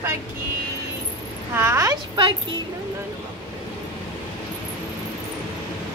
pagi. Hash pagi.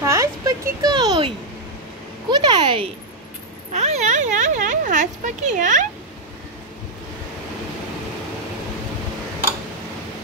Hash pagi koi. Kudai. Hai hai hai hai hash pagi babam,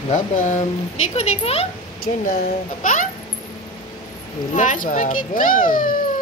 Labam. Deko deko. Jenna. Apa? Hash pagi koi.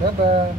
Bye bye.